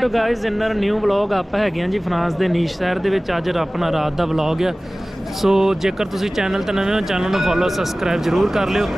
To guys in our new vlog ਆਪ ਹੈਗੇ ਆ ਜੀ ਫਰਾਂਸ ਦੇ ਨੀਸ਼ ਸ਼ਹਿਰ ਦੇ ਵਿੱਚ। ਅੱਜ ਆਪਣਾ ਰਾਤ ਦਾ ਵਲੌਗ ਆ। ਸੋ ਜੇਕਰ ਤੁਸੀਂ ਚੈਨਲ ਤੇ ਨਵੇਂ ਹੋ ਚੈਨਲ ਨੂੰ ਫੋਲੋ ਸਬਸਕ੍ਰਾਈਬ ਜਰੂਰ ਕਰ ਲਿਓ।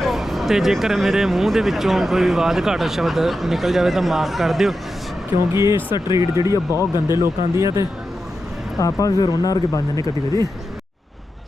ਤੇ ਜੇਕਰ ਮੇਰੇ ਮੂੰਹ ਦੇ ਵਿੱਚੋਂ ਕੋਈ ਵਾਦ ਘਾਟ ਸ਼ਬਦ ਨਿਕਲ ਜਾਵੇ ਤਾਂ ਮਾਫ ਕਰ ਦਿਓ। ਕਿਉਂਕਿ ਇਹ ਸਟਰੀਟ ਜਿਹੜੀ ਆ, ਬਹੁਤ ਗੰਦੇ ਲੋਕਾਂ ਦੀ ਆ ਤੇ ਆਪਾਂ ਫਿਰ ਉਹਨਾਂ ਵਰਗੇ ਬਣ ਜਾਂਦੇ ਕਦੀ ਕਦੀ।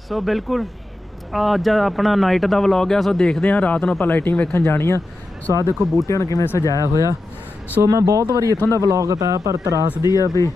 ਸੋ ਬਿਲਕੁਲ ਆਹ ਅੱਜ ਆਪਣਾ ਨਾਈਟ ਦਾ ਵਲੌਗ ਆ। ਸੋ ਦੇਖਦੇ ਹਾਂ ਰਾਤ ਨੂੰ ਆਪਾਂ ਲਾਈਟਿੰਗ ਵੇਖਣ ਜਾਣੀ ਆ। ਸੋ ਆ ਦੇਖੋ ਬੂਟਿਆਂ ਨੂੰ ਕਿਵੇਂ ਸਜਾਇਆ ਹੋਇਆ। ਸੋ ਮੈਂ ਬਹੁਤ ਵਾਰੀ ਇੱਥੋਂ ਦਾ ਵਲੌਗ ਪਾਇਆ, ਪਰ ਤਰਾਸਦੀ ਆ ਵੀ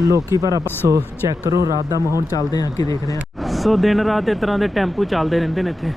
ਲੋਕੀ ਪਰ ਆਪਾਂ ਸੋ ਚੈੱਕ ਕਰੋ, ਰਾਤ ਦਾ ਮਾਹੌਲ ਚੱਲਦੇ ਆ, ਅੱਗੇ ਦੇਖਦੇ ਆ। ਸੋ ਦਿਨ ਰਾਤ ਇਸ ਤਰ੍ਹਾਂ ਦੇ ਟੈਂਪੂ ਚੱਲਦੇ ਰਹਿੰਦੇ ਨੇ ਇੱਥੇ।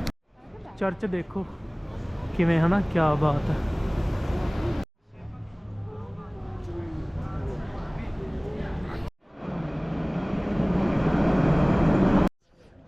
ਚਰਚ ਦੇਖੋ, ਕਿਵੇਂ ਹਨਾ ਕੀ ਬਾਤ ਹੈ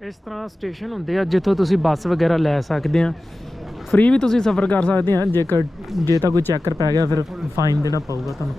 ਇਸ ਤਰ੍ਹਾਂ ਸਟੇਸ਼ਨ ਹੁੰਦੇ ਆ, ਜਿੱਥੋਂ ਤੁਸੀਂ ਬੱਸ ਵਗੈਰਾ ਲੈ ਸਕਦੇ ਆ। ਫ੍ਰੀ ਵੀ ਤੁਸੀਂ ਸਫ਼ਰ ਕਰ ਸਕਦੇ ਆ, ਜੇਕਰ, ਜੇ ਤਾਂ ਕੋਈ ਚੈੱਕਰ ਪੈ ਗਿਆ, ਫਿਰ ਫਾਈਨ ਦੇਣਾ ਪਊਗਾ ਤੁਹਾਨੂੰ।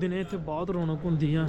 ਦਿਨੇ ਇੱਥੇ ਬਹੁਤ ਰੌਣਕ ਹੁੰਦੀ ਆ।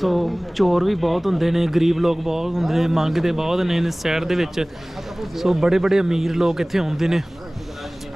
ਸੋ ਚੋਰ ਵੀ ਬਹੁਤ ਹੁੰਦੇ ਨੇ, ਗਰੀਬ ਲੋਕ ਬਹੁਤ ਹੁੰਦੇ ਨੇ ਮੰਗਦੇ ਬਹੁਤ ਨੇ ਇਸ ਸਾਈਡ ਦੇ ਵਿੱਚ। ਸੋ ਬੜੇ ਬੜੇ ਅਮੀਰ ਲੋਕ ਇੱਥੇ ਆਉਂਦੇ ਨੇ,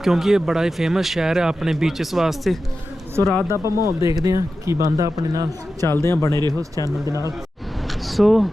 ਕਿਉਂਕਿ ਇਹ ਬੜਾ ਹੀ ਫੇਮਸ ਸ਼ਹਿਰ ਹੈ ਆਪਣੇ ਬੀਚਸ ਵਾਸਤੇ। ਸੋ ਰਾਤ ਦਾ ਆਪਾਂ ਮਾਹੌਲ ਦੇਖਦੇ ਹਾਂ ਕੀ ਬੰਦਾ ਆਪਣੇ ਨਾਲ। ਚੱਲਦੇ ਹਾਂ ਬਣੇ ਰਹੋ ਇਸ ਚੈਨਲ ਦੇ ਨਾਲ। ਸੋ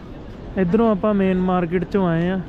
ਇਧਰੋਂ ਆਪਾਂ ਮੇਨ ਮਾਰਕੀਟ ਚੋਂ ਆਏ ਆ।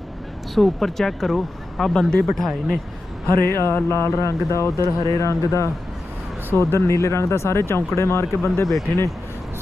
ਸੋ ਉੱਪਰ ਚੈੱਕ ਕਰੋ। ਆ ਬੰਦੇ ਬਿਠਾਏ ਨੇ। ਹਰੇ ਲਾਲ ਰੰਗ ਦਾ, ਉਧਰ ਹਰੇ ਰੰਗ ਦਾ, ਸੋ ਉਧਰ ਨੀਲੇ ਰੰਗ ਦਾ ਸਾਰੇ ਚੌਂਕੜੇ ਮਾਰ ਕੇ ਬੰਦੇ ਬੈਠੇ ਨੇ।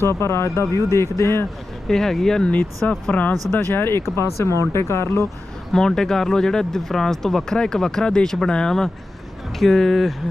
ਸੋ ਆਪਾਂ ਰਾਜ ਦਾ ਵਿਊ ਦੇਖਦੇ ਹਾਂ। ਇਹ ਹੈਗੀ ਆ ਨੀਤਸਾ ਫਰਾਂਸ ਦਾ ਸ਼ਹਿਰ। ਇੱਕ ਪਾਸੇ ਮੌਂਟੇ ਕਾਰਲੋ। ਮੌਂਟੇ ਕਾਰਲੋ ਜਿਹੜਾ ਫਰਾਂਸ ਤੋਂ ਵੱਖਰਾ, ਇੱਕ ਵੱਖਰਾ ਦੇਸ਼ ਬਣਾਇਆ ਵਾ। ਕਿ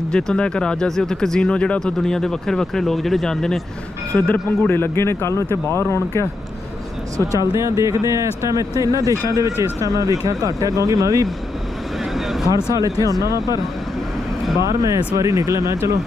ਜਿੱਥੋਂ ਦਾ ਇੱਕ ਰਾਜਾ ਸੀ, ਉੱਥੇ ਕਜ਼ੀਨੋ ਜਿਹੜਾ, ਉੱਥੇ ਦੁਨੀਆ ਦੇ ਵੱਖਰੇ ਵੱਖਰੇ ਲੋਕ ਜਿਹੜੇ ਜਾਂਦੇ ਨੇ। ਸੋ ਇੱਧਰ ਪੰਘੂੜੇ ਲੱਗੇ ਨੇ ਕੱਲ ਨੂੰ ਇੱਥੇ ਬਹੁਤ ਰੌਣਕ ਆ। ਸੋ ਚੱਲਦੇ ਆਂ ਦੇਖਦੇ ਆਂ ਇਸ ਟਾਈਮ ਇੱਥੇ ਇਹਨਾਂ ਦੇਸ਼ਾਂ ਦੇ ਵਿੱਚ ਇਸ ਟਾਈਮ ਮੈਂ ਦੇਖਿਆ ਘੱਟ ਆ, ਕਿਉਂਕਿ ਮੈਂ ਵੀ ਹਰ ਸਾਲ ਇੱਥੇ ਆਉਂਦਾ ਵਾ, ਪਰ ਬਾਹਰ ਮੈਂ ਇਸ ਵਾਰੀ ਨਿਕਲਿਆ, ਮੈਂ ਚਲੋ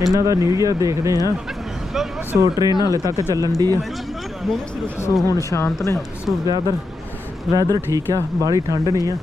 ਇਹਨਾਂ ਦਾ ਨਿਊ ਈਅਰ ਦੇਖਦੇ ਆਂ ਸੋ ਟ੍ਰੇਨ ਹਾਲੇ ਤੱਕ ਚੱਲਣ ਦੀ ਆ। ਸੋ ਹੁਣ ਸ਼ਾਂਤ ਨੇ। ਸੋ ਵੈਦਰ ਵੈਦਰ ਠੀਕ ਆ, ਬਾਹਲੀ ਠੰਡ ਨਹੀਂ ਆ।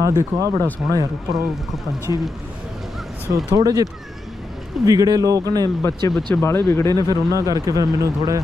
ਆਹ ਦੇਖੋ, ਆਹ ਬੜਾ ਸੋਹਣਾ ਯਾਰ, ਉੱਪਰ ਉਹ ਦੇਖੋ ਪੰਛੀ ਵੀ। ਸੋ ਥੋੜੇ ਜਿਹੇ ਵਿਗੜੇ ਲੋਕ ਨੇ ਬੱਚੇ ਬੱਚੇ ਬਾਹਲੇ ਵਿਗੜੇ ਨੇ, ਫਿਰ ਉਹਨਾਂ ਕਰਕੇ ਫਿਰ ਮੈਨੂੰ ਥੋੜਾ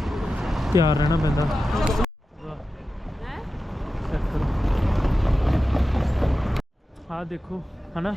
ਤਿਆਰ ਰਹਿਣਾ ਪੈਂਦਾ। ਆਹ ਦੇਖੋ, ਹਨਾ?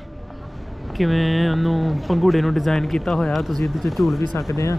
ਕਿਵੇਂ ਉਹਨੂੰ ਪੰਘੂੜੇ ਨੂੰ ਡਿਜ਼ਾਈਨ ਕੀਤਾ ਹੋਇਆ, ਤੁਸੀਂ ਇਹਦੇ 'ਚ ਝੂਲ ਵੀ ਸਕਦੇ ਆ।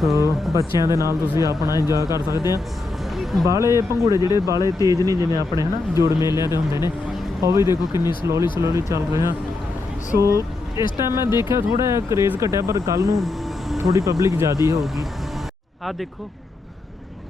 ਸੋ ਬੱਚਿਆਂ ਦੇ ਨਾਲ ਤੁਸੀਂ ਆਪਣਾ ਇੰਜੋਏ ਕਰ ਸਕਦੇ ਆ। ਬਾਲੇ, ਪੰਘੂੜੇ ਜਿਹੜੇ ਬਾਲੇ ਤੇਜ਼ ਨਹੀਂ, ਜਿਵੇਂ ਆਪਣੇ, ਹਨਾ? ਜੋੜ ਮੇਲਿਆਂ ਤੇ ਹੁੰਦੇ ਨੇ। ਉਹ ਵੀ ਦੇਖੋ ਕਿੰਨੀ ਸਲੋਲੀ ਸਲੋਲੀ ਚੱਲ ਰਹੇ ਆ। ਸੋ ਇਸ ਟਾਈਮ ਮੈਂ ਦੇਖਿਆ ਥੋੜਾ ਜਿਹਾ ਕਰੇਜ਼ ਘਟਿਆ, ਪਰ ਕੱਲ ਨੂੰ ਥੋੜੀ ਪਬਲਿਕ ਜ਼ਿਆਦੀ ਹੋਊਗੀ। ਆਹ ਦੇਖੋ,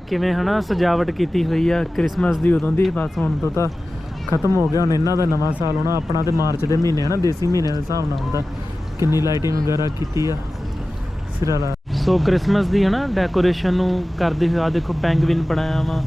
ਕਿਵੇਂ, ਹਨਾ, ਸਜਾਵਟ ਕੀਤੀ ਹੋਈ ਆ। ਕ੍ਰਿਸਮਸ ਦੀ ਉਦੋਂ ਦੀ, ਬਸ ਹੁਣ ਤੋਂ ਤਾਂ ਖਤਮ ਹੋ ਗਿਆ, ਹੁਣ ਇਹਨਾਂ ਦਾ ਨਵਾਂ ਸਾਲ ਹੋਣਾ, ਆਪਣਾ ਤੇ ਮਾਰਚ ਦੇ ਮਹੀਨੇ ਹਨਾ, ਦੇਸੀ ਮਹੀਨੇ ਦੇ ਹਿਸਾਬ ਨਾਲ ਹੁੰਦਾ। ਕਿੰਨੀ ਲਾਈਟਿੰਗ ਵਗੈਰਾ ਕੀਤੀ ਆ, ਸਿਰਾ ਲਾ ਸੋ ਕ੍ਰਿਸਮਸ ਦੀ ਹਨਾ ਡੈਕੋਰੇਸ਼ਨ ਨੂੰ ਕਰਦੇ ਹੋਏ ਆ ਦੇਖੋ ਪੈਂਗਵਿਨ ਬਣਾਇਆ ਵਾ,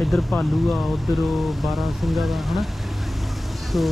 ਇੱਧਰ ਭਾਲੂ ਆ, ਉਧਰ ਉਹ 12 ਸਿੰਘਾਂ ਦਾ, ਹਨਾ। ਸੋ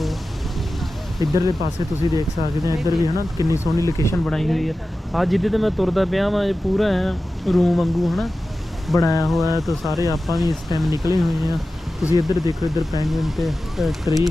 ਇੱਧਰਲੇ ਪਾਸੇ ਤੁਸੀਂ ਦੇਖ ਸਕਦੇ ਆ, ਇੱਧਰ ਵੀ ਹਨਾ, ਕਿੰਨੀ ਸੋਹਣੀ ਲੋਕੇਸ਼ਨ ਬਣਾਈ ਹੋਈ ਆ। ਆ ਜਿੱਦੇ ਤੇ ਮੈਂ ਤੁਰਦਾ ਪਿਆ ਵਾਂ, ਇਹ ਪੂਰਾ ਰੂਮ ਵਾਂਗੂ, ਹਨਾ, ਬਣਾਇਆ ਹੋਇਆ ਹੈ ਤਾਂ ਸਾਰੇ ਆਪਾਂ ਵੀ ਇਸ ਟਾਈਮ ਨਿਕਲੇ ਹੋਏ ਆ। ਤੁਸੀਂ ਇੱਧਰ ਦੇਖੋ ਇੱਧਰ ਪੈਂਗੁਇਨ ਤੇ ਟਰੀ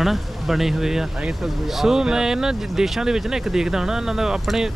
ਹਨਾ ਬਣੇ ਹੋਏ ਆ। ਸੋ ਮੈਂ ਇਹਨਾਂ ਦੇਸ਼ਾਂ ਦੇ ਵਿੱਚ ਨਾ ਇੱਕ ਦੇਖਦਾ ਹਨਾ ਇਹਨਾਂ ਦਾ ਆਪਣੇ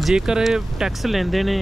ਜੇਕਰ ਟੈਕਸ ਲੈਂਦੇ ਨੇ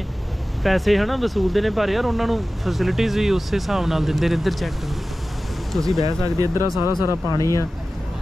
ਪੈਸੇ ਹਨਾ ਵਸੂਲਦੇ ਨੇ ਪਰ ਯਾਰ ਉਹਨਾਂ ਨੂੰ ਫੈਸਿਲਿਟੀਆਂ ਵੀ ਉਸੇ ਹਿਸਾਬ ਨਾਲ ਦਿੰਦੇ ਨੇ ਇੱਧਰ ਚੈੱਕ ਕਰੋ ਤੁਸੀਂ ਬਹਿ ਸਕਦੇ ਇੱਧਰ ਆ ਸਾਰਾ ਸਾਰਾ ਪਾਣੀ ਆ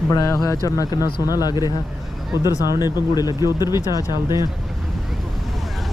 ਬਣਾਇਆ ਹੋਇਆ ਝਰਨਾ ਕਿੰਨਾ ਸੋਹਣਾ ਲੱਗ ਰਿਹਾ। ਉਧਰ ਸਾਹਮਣੇ ਪੰਘੂੜੇ ਲੱਗੇ ਉਧਰ ਵੀ ਚਾ ਚੱਲਦੇ ਆ।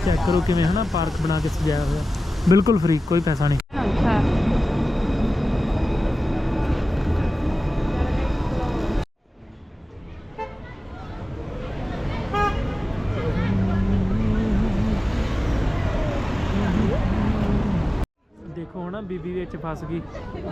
ਚੈੱਕ ਕਰੋ ਕਿਵੇਂ ਹਨਾ ਪਾਰਕ ਬਣਾ ਕੇ ਸਜਾਇਆ ਹੋਇਆ। ਬਿਲਕੁਲ ਫ੍ਰੀ ਕੋਈ ਪੈਸਾ ਨਹੀਂ 看看。ਦੇਖੋ ਹਨਾ ਬੀਬੀ ਵਿੱਚ ਫਸ ਗਈ।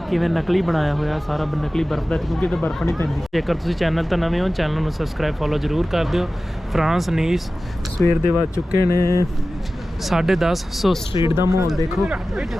ਕਿਵੇਂ ਨਕਲੀ ਬਣਾਇਆ ਹੋਇਆ ਸਾਰਾ ਨਕਲੀ ਬਰਫ਼ ਦਾ, ਕਿਉਂਕਿ ਤੇ ਬਰਫ਼ ਨਹੀਂ ਪੈਂਦੀ। ਜੇਕਰ ਤੁਸੀਂ ਚੈਨਲ ਤਾਂ ਨਵੇਂ ਹੋ, ਚੈਨਲ ਨੂੰ ਸਬਸਕ੍ਰਾਈਬ ਫੋਲੋ ਜ਼ਰੂਰ ਕਰ ਦਿਓ। ਫਰਾਂਸ ਨੀਸ ਸਵੇਰ ਦੇ ਵੱਜ ਚੁੱਕੇ ਨੇ 10:30 ਸੋ ਸਟਰੀਟ ਦਾ ਮਾਹੌਲ ਦੇਖੋ।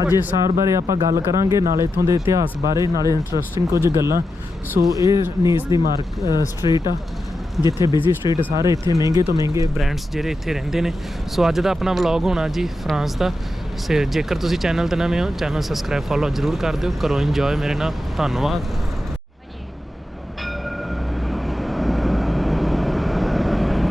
ਅੱਜ ਇਸ ਸਾਰ ਬਾਰੇ ਆਪਾਂ ਗੱਲ ਕਰਾਂਗੇ, ਨਾਲੇ ਇਥੋਂ ਦੇ ਇਤਿਹਾਸ ਬਾਰੇ, ਨਾਲੇ ਇੰਟਰਸਟਿੰਗ ਕੁਝ ਗੱਲਾਂ। ਸੋ ਇਹ ਨੀਸ ਦੀ ਮਾਰਕ ਸਟਰੀਟ ਆ, ਜਿੱਥੇ ਬਿਜ਼ੀ ਸਟਰੀਟ ਸਾਰੇ ਇੱਥੇ ਮਹਿੰਗੇ ਤੋਂ ਮਹਿੰਗੇ ਬ੍ਰਾਂਡਸ ਜਿਹੜੇ ਇੱਥੇ ਰਹਿੰਦੇ ਨੇ। ਸੋ ਅੱਜ ਦਾ ਆਪਣਾ ਵਲੌਗ ਹੋਣਾ ਜੀ, ਫਰਾਂਸ ਦਾ। ਸੇ ਜੇਕਰ ਤੁਸੀਂ ਚੈਨਲ ਤੇ ਨਵੇਂ ਹੋ, ਚੈਨਲ ਸਬਸਕ੍ਰਾਈਬ ਫੋਲੋ ਜ਼ਰੂਰ ਕਰ ਦਿਓ। ਕਰੋ ਇੰਜੋਏ ਮੇਰੇ ਨਾਲ ਧੰਨਵਾਦ।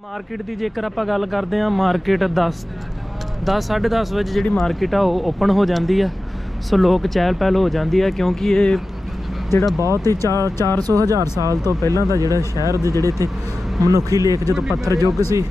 ਮਾਰਕੀਟ ਦੀ ਜੇਕਰ ਆਪਾਂ ਗੱਲ ਕਰਦੇ ਹਾਂ, ਮਾਰਕੀਟ 10 10 10:30 ਵਜੇ ਜਿਹੜੀ ਮਾਰਕੀਟ ਆ, ਉਹ ਓਪਨ ਹੋ ਜਾਂਦੀ ਆ। ਸੋ ਲੋਕ ਚਹਿਲ ਪਹਿਲ ਹੋ ਜਾਂਦੀ ਆ, ਕਿਉਂਕਿ ਇਹ ਜਿਹੜਾ ਬਹੁਤ ਹੀ 400 ਹਜ਼ਾਰ ਸਾਲ ਤੋਂ ਪਹਿਲਾਂ ਦਾ ਜਿਹੜਾ ਸ਼ਹਿਰ ਦੇ ਜਿਹੜੇ ਇੱਥੇ ਮਨੁੱਖੀ ਲੇਖ, ਜਦੋਂ ਪੱਥਰ ਯੁੱਗ ਸੀ,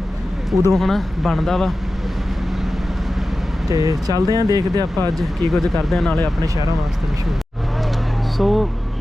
ਉਦੋਂ ਹੁਣ ਬਣਦਾ ਵਾ। ਤੇ ਚੱਲਦੇ ਆਂ, ਦੇਖਦੇ ਆਂ ਆਪਾਂ ਅੱਜ ਕੀ ਕੁਝ ਕਰਦੇ ਆਂ, ਨਾਲੇ ਆਪਣੇ ਸ਼ਹਿਰਾਂ ਵਾਸਤੇ ਮਸ਼ਹੂਰ ਸੋ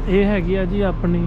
ਇਹ ਹੈਗੀ ਆ ਜੀ ਆਪਣੀ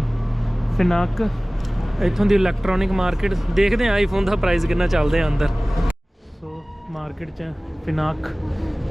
ਫਿਨਾਕ ਇੱਥੋਂ ਦੀ ਇਲੈਕਟ੍ਰੋਨਿਕ ਮਾਰਕੀਟ ਦੇਖਦੇ ਆਂ ਆਈਫੋਨ ਦਾ ਪ੍ਰਾਈਸ ਕਿੰਨਾ ਚੱਲਦੇ ਆ ਅੰਦਰ। ਸੋ ਮਾਰਕੀਟ 'ਚ ਫਿਨਾਕ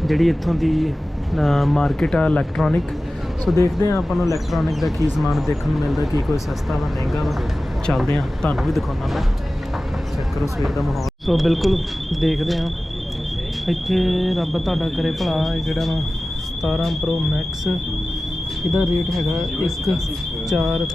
ਜਿਹੜੀ ਇੱਥੋਂ ਦੀ ਮਾਰਕੀਟ ਆ ਇਲੈਕਟ੍ਰੋਨਿਕ ਸੋ ਦੇਖਦੇ ਆਂ ਆਪਾਂ ਨੂੰ ਇਲੈਕਟ੍ਰੋਨਿਕ ਦਾ ਕੀ ਸਮਾਨ ਦੇਖਣ ਨੂੰ ਮਿਲਦਾ, ਕੀ ਕੋਈ ਸਸਤਾ ਵਾ, ਮਹਿੰਗਾ ਵਾ। ਚੱਲਦੇ ਆਂ। ਤੁਹਾਨੂੰ ਵੀ ਦਿਖਾਉਣਾ ਮੈਂ। ਚੈੱਕ ਕਰੋ ਸਵੇਰ ਦਾ ਮਾਹੌਲ। ਸੋ ਬਿਲਕੁਲ ਦੇਖਦੇ ਆਂ। ਇੱਥੇ ਰੱਬ ਤੁਹਾਡਾ ਕਰੇ ਭਲਾ, ਇਹ ਜਿਹੜਾ ਵਾ 17 Pro Max, ਇਹਦਾ ਰੇਟ ਹੈਗਾ 1 4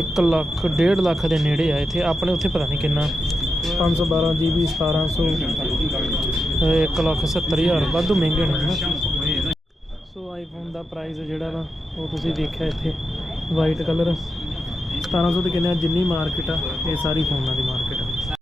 1 ਲੱਖ 1.5 ਲੱਖ ਦੇ ਨੇੜੇ ਆ ਇੱਥੇ। ਆਪਣੇ ਉੱਥੇ ਪਤਾ ਨਹੀਂ ਕਿੰਨਾ 512 GB 1700 1 ਲੱਖ 70 ਹਜ਼ਾਰ, ਵਾਧੂ ਮਹਿੰਗੇ ਨੇ ਨਾ। ਸੋ ਆਈਫੋਨ ਦਾ ਪ੍ਰਾਈਸ ਜਿਹੜਾ ਵਾ, ਉਹ ਤੁਸੀਂ ਦੇਖਿਆ ਇੱਥੇ ਵਾਈਟ ਕਲਰ 1700 ਤੇ ਕਿੰਨੇ ਜਿੰਨੀ ਮਾਰਕੀਟ ਆ, ਇਹ ਸਾਰੀ ਫੋਨਾਂ ਦੀ ਮਾਰਕੀਟ ਆ।